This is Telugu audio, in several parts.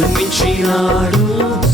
జన్మించినాడు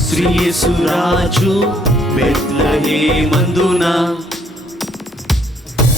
శ్రీయసురాజు బెత్లహే మందున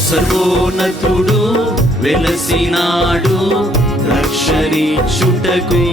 సర్వోన్నతుడు వెలసినాడు రక్షణిచ్చుటకు చుటకు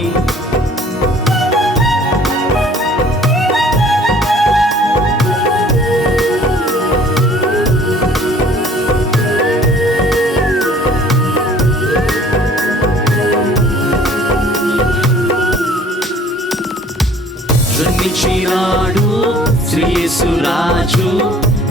శ్రీయేసురాజు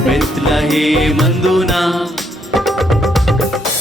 బెత్లహేమందున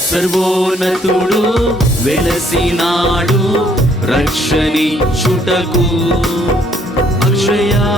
సర్వోన్నతుడు వెలసినాడు రక్షణిచ్చుటకు అక్షయా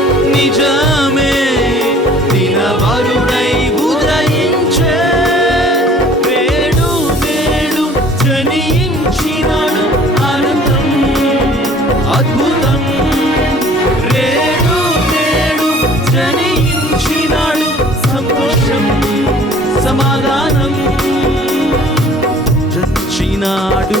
రక్షినాడు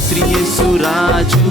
శ్రీయేసురాజు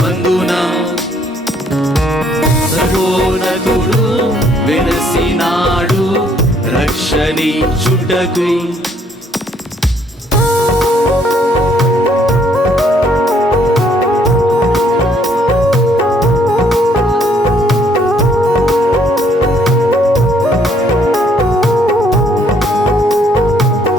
మందున సర్వోన్నతుడు వెలసినాడు రక్షణిచ్చుటకు లేఖనం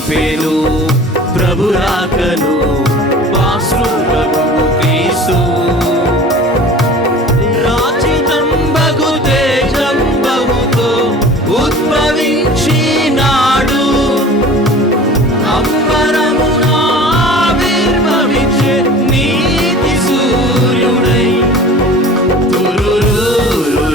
పేరు ప్రభు రాకను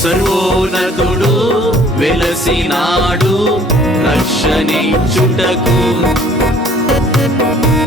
సర్వోన్నతుడు వెలసినాడు రక్షణించుటకు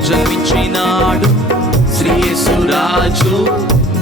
జన్మించినాడు ఏ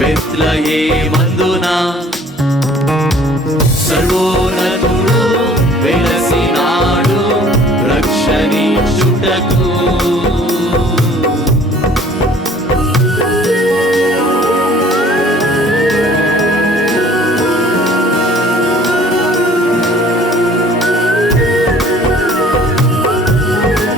బెత్లహేమందున సర్వోన్న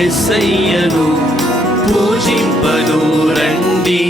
మెస్సయ్యను పూజింపను రండి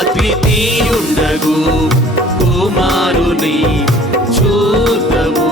అతిథియుండగు కుమారుని చూద్దాము.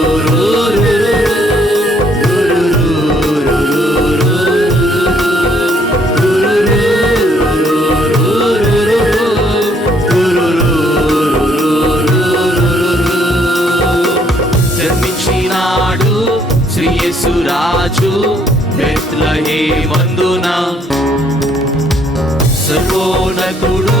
సర్వోన్నతుడు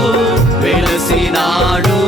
వెలసినాడు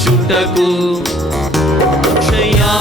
చుట్టకు క్షయా